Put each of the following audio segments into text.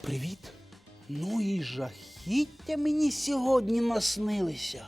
Привіт. Ну і жахіття мені сьогодні наснилися.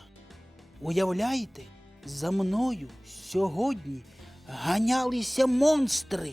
Уявляєте, за мною сьогодні ганялися монстри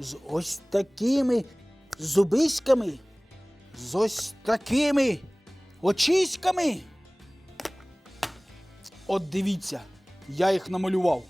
з ось такими зубиськами, з ось такими очиськами. От дивіться, я їх намалював.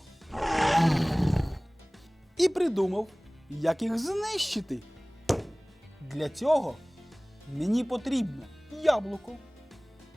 І придумав, як їх знищити. Для цього мені потрібно яблуко,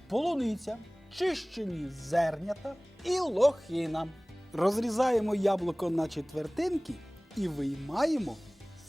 полуниця, чищені зернята і лохина. Розрізаємо яблуко на четвертинки і виймаємо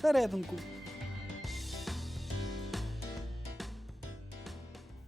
серединку.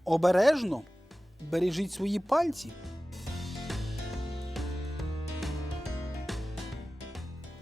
Обережно бережіть свої пальці.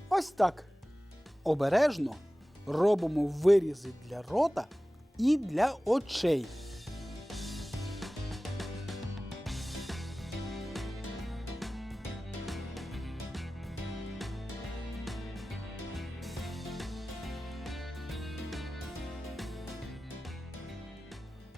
Ось так. Обережно робимо вирізи для рота і для очей.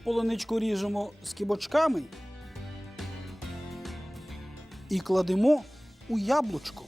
Полоничку ріжемо скибочками і кладемо у яблучко.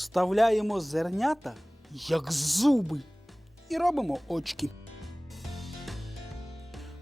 Вставляємо зернята, як зуби, і робимо очки.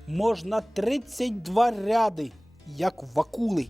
Можна 32 ряди, як в акули.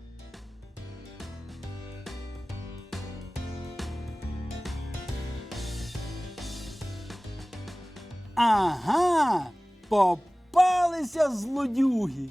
Ага, попалися злодюги.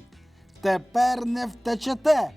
Тепер не втечете.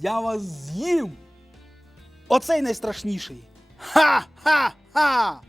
Я вас з'їм. Оцей найстрашніший. Ха-ха-ха!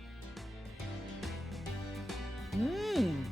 М.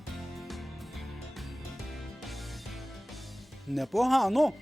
Непогано.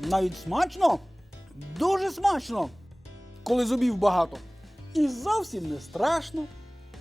Навіть смачно. Дуже смачно. Коли зубів багато. І зовсім не страшно.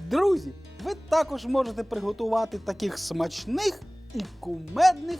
Друзі, ви також можете приготувати таких смачних і кумедних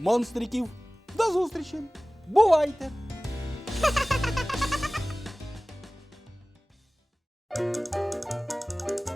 монстриків. До зустрічі! Бувайте!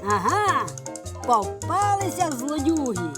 Ага, попалися злодюги.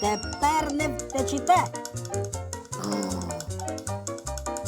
Тепер не втечете.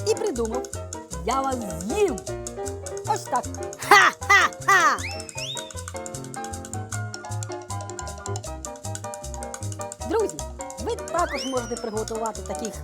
І придумав, я вас з'їм. Ось так. Ха-ха-ха! Друзі, ви також можете приготувати таких.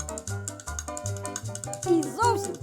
І зовсім.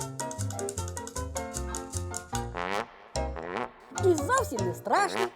І зовсім не страшно.